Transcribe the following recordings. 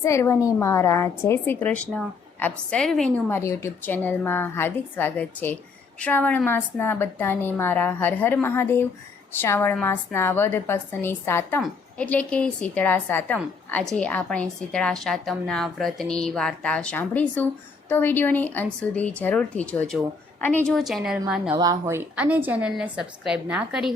સર્વને મારા, જય શ્રી કૃષ્ણ. આપ સર્વેનું મારી યુટ્યુબ ચેનલમાં હાર્દિક સ્વાગત છે. શ્રાવણ માસના બધાને મારા હર હર મહાદેવ. શ્રાવણ માસના વદ પક્ષની સાતમ, એટલે કે શીતળા સાતમ. આજે આપણે શીતળા સાતમના વ્રતની વાર્તા સાંભળીશું. તો વિડીયોને અંત સુધી જરૂરથી જોજો. અને જો ચેનલમાં નવા હોય અને ચેનલને સબસ્ક્રાઈબ ના કરી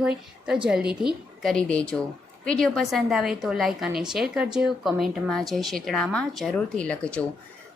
હોય, તો જલ્દીથી કરી દેજો. વીડિયો પસંદ આવે તો લાઇક અને શેર કરજો. કોમેન્ટમાં જય શીતળામાં જરૂરથી લખજો.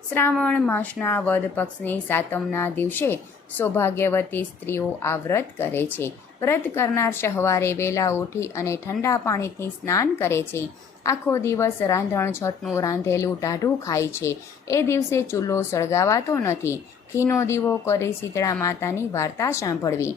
શ્રાવણ માસના વદ પક્ષની સાતમના દિવસે સૌભાગ્યવતી સ્ત્રીઓ આ વ્રત કરે છે. વ્રત કરનાર સવારે વહેલા ઉઠી અને ઠંડા પાણીથી સ્નાન કરે છે. આખો દિવસ રાંધણ છઠનું રાંધેલું ટાઢું ખાય છે. એ દિવસે ચૂલો સળગાવાતો નથી. ઘીનો દીવો કરી શીતળા માતાની વાર્તા સાંભળવી.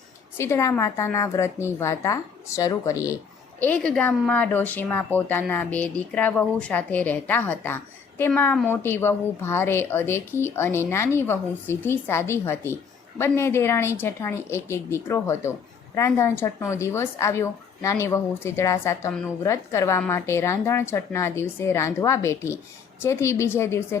શીતળા માતાના વ્રતની વાર્તા શરૂ કરીએ. એક ગામમાં ડોશીમાં પોતાના બે દીકરા વહુ સાથે રહેતા હતા. તેમાં મોટી વહુ ભારે અદેખી અને નાની વહુ સીધી સાદી હતી. બંને દેરાણી જેઠાણી એક એક દીકરો હતો. રાંધણ છઠનો દિવસ આવ્યો. નાની વહુ શીતળા સાતમનું વ્રત કરવા માટે રાંધણ છઠના દિવસે રાંધવા બેઠી, જેથી બીજે દિવસે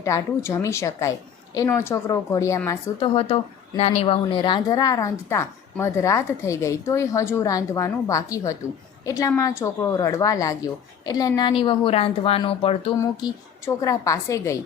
ટાઢું જમી શકાય. એનો છોકરો ઘોડિયામાં સૂતો હતો. નાની વહુને રાંધરા રાંધતા મધરાત થઈ ગઈ, તોય હજુ રાંધવાનું બાકી હતું. એટલામાં છોકરો રડવા લાગ્યો. એટલે નાની વહુ રાંધવાનું પડતું મૂકી છોકરા પાસે ગઈ.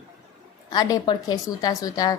આડે પડખે સૂતા સૂતા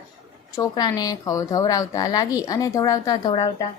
છોકરાને ધવડાવતા લાગી અને ધવડાવતા ધવડાવતા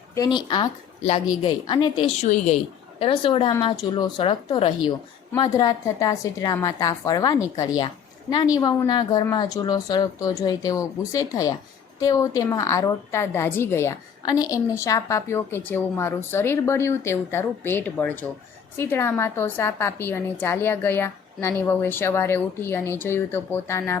તેની આંખ લાગી ગઈ અને તે સૂઈ ગઈ. રસોડામાં ચૂલો સળગતો રહ્યો. મધરાત થતાં શીતળા માતા ફરવા નીકળ્યા. નાની વહુના ઘરમાં ચૂલો સળગતો જોઈ તેઓ ગુસ્સે થયા. તેઓ તેમાં આરોટતા દાજી ગયા અને એમને શાપ આપ્યો કે જેવું મારું શરીર બળ્યું તેવું તારું પેટ બળજો. શીતળામાં તો શાપ આપી અને ચાલ્યા ગયા. નાની વહુએ સવારે ઉઠી અને જોયું તો પોતાના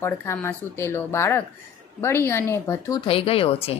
પડખામાં સૂતેલો બાળક બળી અને ભથ્થું થઈ ગયો છે.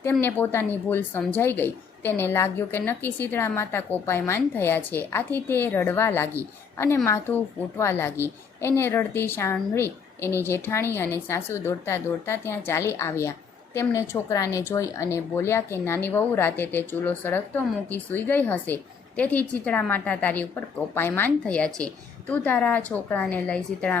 તેમને પોતાની ભૂલ સમજાઈ ગઈ. તેને લાગ્યું કે નક્કી શીતળા માતા કોપાયમાન થયા છે. આથી તે રડવા લાગી અને માથું ફૂટવા લાગી. એને રડતી સાંભળી એની જેઠાણી અને સાસુ દોડતા દોડતા ત્યાં ચાલી આવ્યા. તેમને છોકરાને જોઈ અને બોલ્યા કે, નાની વહુ, રાતે તે ચૂલો સળગતો મૂકી સૂઈ ગઈ હશે. તેથી ચિતળા માતા તારી ઉપર કોપાયમાન થયા છે. તું તારા છોકરાને લઈ ચિતળા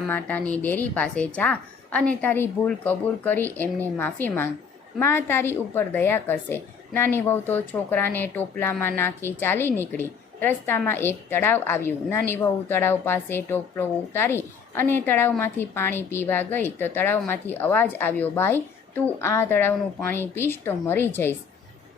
માતાની ડેરી પાસે જા અને તારી ભૂલ કબૂલ કરી એમને માફી માંગ. માં તારી ઉપર દયા કરશે. નાની વહુ તો છોકરાને ટોપલામાં નાખી ચાલી નીકળી. રસ્તામાં એક તળાવ આવ્યું. નાની વહુ તળાવ પાસે ટોપલો ઉતારી અને તળાવમાંથી પાણી પીવા ગઈ તો તળાવમાંથી અવાજ આવ્યો બાઈ તું આ તળાવનું પાણી પીશ તો મરી જઈશ.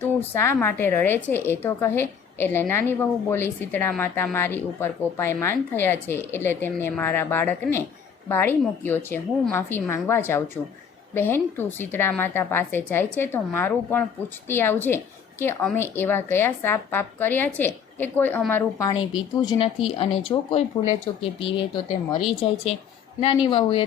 તું શા માટે રડે છે એ તો કહે. એટલે નાની વહુ બોલી શીતળા માતા મારી ઉપર કોપાયમાન થયા છે. એટલે તેમને મારા બાળકને બાળી મૂક્યો છે. હું માફી માંગવા જાઉં છું. બહેન, તું શીતળા માતા પાસે જાય છે તો મારું પણ પૂછતી આવજે કે અમે એવા કયા સાપ પાપ કર્યા છે કે કોઈ અમારું પાણી પીતું જ નથી અને જો કોઈ ભૂલે ચૂકે પીવે તો તે મરી જાય છે. નાની વહુએ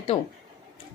તો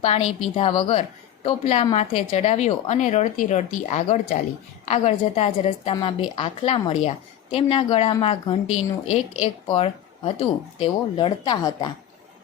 પાણી પીધા વગર ટોપલા માથે ચડાવ્યો અને રડતી રડતી આગળ ચાલી. આગળ જતાં જ રસ્તામાં બે આખલા મળ્યા. તેમના ગળામાં ઘંટીનું એક એક પળ હતું. તેઓ લડતા હતા.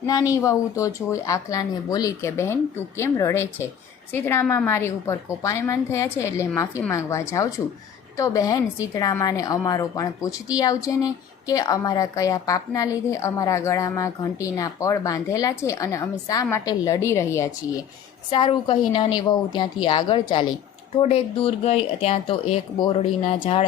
નાની વહુ તો જોઈ આખલાને બોલી કે બહેન તું કેમ રડે છે? શીતળામાં મારી ઉપર કોપાયમાન થયા છે એટલે માફી માંગવા જાઉં છું. તો બહેન શીતળામાને અમારો પણ પૂછતી આવજે ને કે અમારા કયા પાપના લીધે અમારા ગળામાં ઘંટીના પળ બાંધેલા છે અને અમે શા માટે લડી રહ્યા છીએ? સારું કહી નાની વહુ ત્યાંથી આગળ ચાલી. થોડેક દૂર ગઈ, ત્યાં તો એક બોરડીના ઝાડ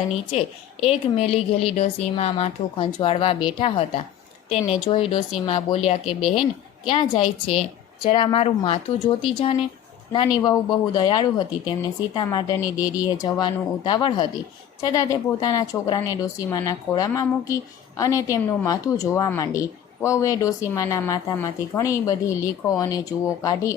નીચે એક મેલી ગેલી ડોસીમાં માથું ખંજવાળવા બેઠા હતા. તેને જોઈ ડોસીમાં બોલ્યા કે, બહેન, ક્યાં જાય છે? જરા મારું માથું જોતી જાને. નાની વહુ બહુ દયાળુ હતી. તેમને સીતા માટેની દેરીએ જવાનું ઉતાવળ હતી. છતાં તે પોતાના છોકરાને ડોસીમાના ખોળામાં મૂકી અને તેમનું માથું જોવા માંડી. વહુએ ડોસીમાના માથામાંથી ઘણી બધી લીખો અને જુઓ કાઢી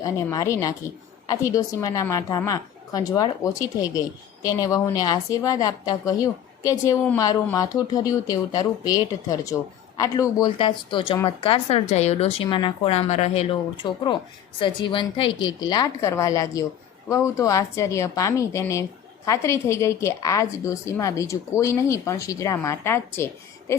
અને મારી નાખી. આથી ડોસીમાના માથામાં ખંજવાળ ઓછી થઈ ગઈ. તેને વહુને આશીર્વાદ આપતા કહ્યું કે, જેવું મારું માથું ઠર્યું, તેવું તારું પેટ થરજો આટલું બોલતા જ તો ચમત્કાર સર્જાયો. ડોશીમાના ખોળામાં રહેલો છોકરો સજીવન થઈ કિલકિલાટ કરવા લાગ્યો. વહુ તો આશ્ચર્ય પામી તેને ખાતરી થઈ ગઈ કે આ જ ડોશીમાં બીજું કોઈ નહીં, પણ શીતળા માતા જ છે. તે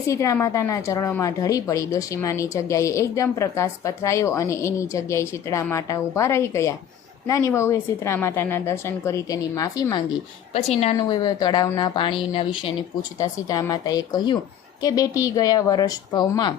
શીતળા માતાના ચરણોમાં ઢળી પડી. ડોશીમાની જગ્યાએ એકદમ પ્રકાશ પથરાયો અને એની જગ્યાએ શીતળા માતા ઊભા રહી ગયા. નાની વહુએ શીતળા માતાના દર્શન કરી તેની માફી માંગી. પછી નાનું વહુએ તળાવના પાણીના વિશેને પૂછતા શીતળા માતાએ કહ્યું કે બેટી ગયા વર્ષ ભવમાં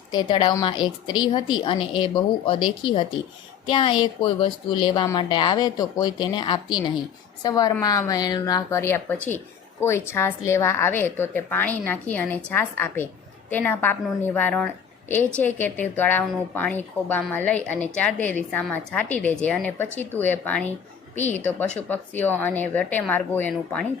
તે તળાવમાં એક સ્ત્રી હતી અને એ બહુ અદેખી હતી. ત્યાં એ કોઈ વસ્તુ લેવા માટે આવે તો કોઈ તેને આપતી નહીં. સવારમાં વહેણા કર્યા પછી કોઈ છાશ લેવા આવે તો તે પાણી નાખી અને છાશ આપે. તેના પાપનું નિવારણ એ છે કે તે તળાવનું પાણી ખોબામાં લઈ અને ચારદે દિશામાં છાંટી દેજે અને પછી તું એ પાણી પી તો પશુ પક્ષીઓ અને વટે માર્ગો એનું પાણી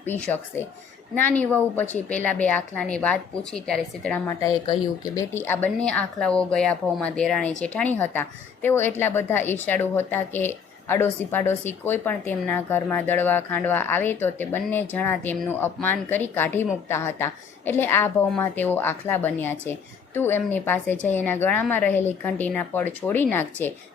પી શકશે. નાની વહુ પછી પહેલાં બે આખલાની વાત પૂછી ત્યારે શીતળા માતાએ કહ્યું કે, બેટી, આ બંને આખલાઓ ગયા ભાવમાં દેરાણી જેઠાણી હતા. તેઓ એટલા બધા ઈર્ષાળુ હતા કે અડોશી પાડોશી કોઈ પણ તેમના ઘરમાં દળવા ખાંડવા આવે તો તે બંને જણા તેમનું અપમાન કરી કાઢી મૂકતા હતા. એટલે આ ભાવમાં તેઓ આખલા બન્યા છે. તું એમની પાસે જઈ એના ગળામાં રહેલી ઘંટીના પડ છોડી નાખજે.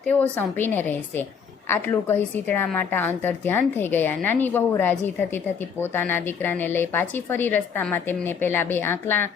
તેઓ સંપીને રહેશે. આટલું કહી શીતળા માતા અંતર ધ્યાન થઈ ગયા. નાની બહુ રાજી થતી થતી પોતાના દીકરાને લઈ પાછી ફરી રસ્તામાં તેમને પહેલાં બે આંકલા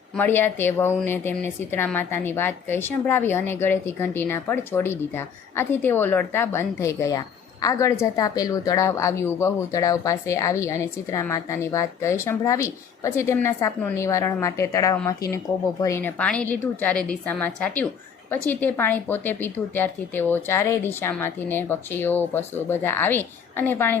મળ્યા. તે વહુને તેમને શીતળા માતાની વાત કહી સંભળાવી અને ગળેથી ઘંટીના પડ છોડી દીધા. આથી તેઓ લડતા બંધ થઈ ગયા. આગળ જતાં પેલું તળાવ આવ્યું. વહુ તળાવ પાસે આવી અને શીતળા માતાની વાત કહી સંભળાવી. પછી તેમના સાપનું નિવારણ માટે તળાવમાંથીને કોબો ભરીને પાણી લીધું. ચારે દિશામાં છાંટ્યું. પછી તે પાણી પોતે પીધું. ત્યારથી તેઓ ચારેય દિશામાંથી ને પક્ષીઓ પશુઓ બધા આવી અને પાણી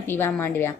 પીવા માંડ્યા.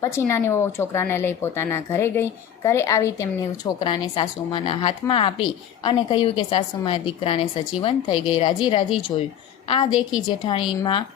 પછી નાની વહુ છોકરાને લઈ પોતાના ઘરે ગઈ. ઘરે આવી તેમને છોકરાને સાસુમાના હાથમાં આપી અને કહ્યું કે સાસુમાએ દીકરાને સજીવન થઈ ગઈ. રાજી રાજી જોયું. આ દેખી જેઠાણીમાં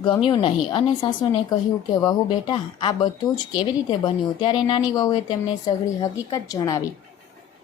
ગમ્યું નહીં અને સાસુને કહ્યું કે, વહુ બેટા, આ બધું જ કેવી રીતે બન્યું? ત્યારે નાની વહુએ તેમને સઘળી હકીકત જણાવી.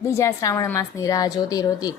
બીજા શ્રાવણ માસની રાહ જોતી રોતી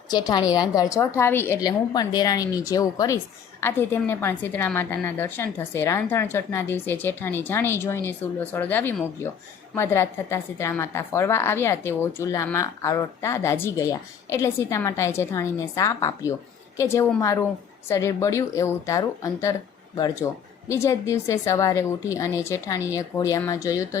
જેઠાણી રાંધણ છઠ આવી એટલે હું પણ દેરાણીની જેવું કરીશ. આથી તેમને પણ શીતળા માતાના દર્શન થશે. રાંધણ છઠના દિવસે જેઠાણી જાણી જોઈને સૂલો સળગાવી મૂક્યો. મધરાત થતાં શીતળા માતા ફરવા આવ્યા. તેઓ ચૂલામાં આરોટતા દાજી ગયા. એટલે સીતા માતાએ જેઠાણીને સાપ આપ્યો કે જેવું મારું શરીર બળ્યું એવું તારું અંતર બળજો. બીજે જ દિવસે સવારે ઉઠી અને જેઠાણીએ ઘોડિયામાં જોયું તો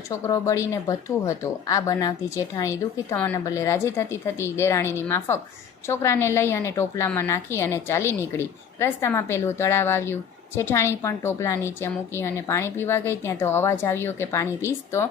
છોકરો બળીને ભથ્થું હતો. આ બનાવથી જેઠાણી દુઃખી થવાના બદલે રાજી થતી થતી દેરાણીની માફક છોકરાને લઈ અને ટોપલામાં નાખી અને ચાલી નીકળી. રસ્તામાં પેલું તળાવ આવ્યું. જેઠાણી પણ ટોપલા નીચે મૂકી અને પાણી પીવા ગઈ ત્યાં તો અવાજ આવ્યો કે પાણી પીશ તો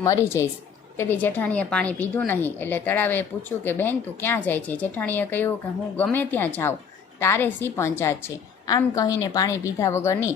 મરી જઈશ. તેથી જેઠાણીએ પાણી પીધું નહીં. એટલે તળાવે પૂછ્યું કે બહેન તું ક્યાં જાય છે? જેઠાણીએ કહ્યું કે હું ગમે ત્યાં જાઉં. તારે સી પંચાત છે. આમ કહીને પાણી પીધા વગરની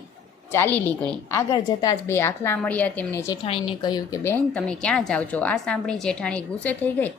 ચાલી નીકળી. આગળ જતાં જ બે આખલા મળ્યા. તેમને જેઠાણીને કહ્યું કે બહેન તમે ક્યાં જાઓ છો? આ સાંભળી જેઠાણી ગુસ્સે થઈ ગઈ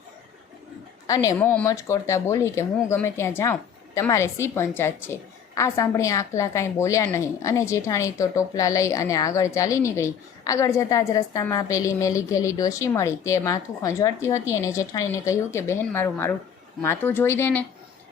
અને મોં મચકોડતા બોલી કે, હું ગમે ત્યાં જાઉં. તમારે સી પંચાયત છે. આ સાંભળી આખલા કાંઈ બોલ્યા નહીં અને જેઠાણી તો ટોપલા લઈ અને આગળ ચાલી નીકળી. આગળ જતાં જ રસ્તામાં પેલી મેલી ઘેલી ડોશી મળી. તે માથું ખંજવાળતી હતી અને જેઠાણીને કહ્યું કે બહેન મારું મારું માથું જોઈ દે ને.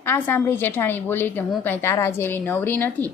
આ સાંભળી જેઠાણી બોલી કે, હું કાંઈ તારા જેવી નવરી નથી.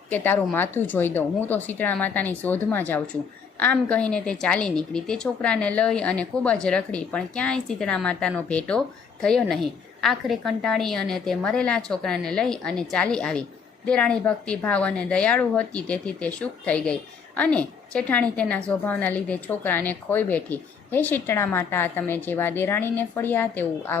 કે તારું માથું જોઈ દઉં. હું તો શીતળા માતાની શોધમાં જાઉં છું. આમ કહીને તે ચાલી નીકળી. તે છોકરાને લઈ અને ખૂબ જ રખડી, પણ ક્યાંય શીતળા માતાનો ભેટો થયો નહીં. આખરે કંટાળી અને તે મરેલા છોકરાને લઈ અને ચાલી આવી. દેરાણી ભક્તિભાવ અને દયાળુ હતી, તેથી તે સુખ થઈ ગઈ. અને જેઠાણી તેના સ્વભાવના લીધે છોકરાને ખોઈ બેઠી. હે શીતળા માતા, તમે જેવા દેરાણીને ફળ્યા, તેવું આ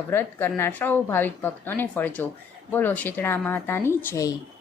વ્રત કરનાર સૌ ભાવિક ભક્તોને ફળજો. બોલો શીતળા માતાની જય.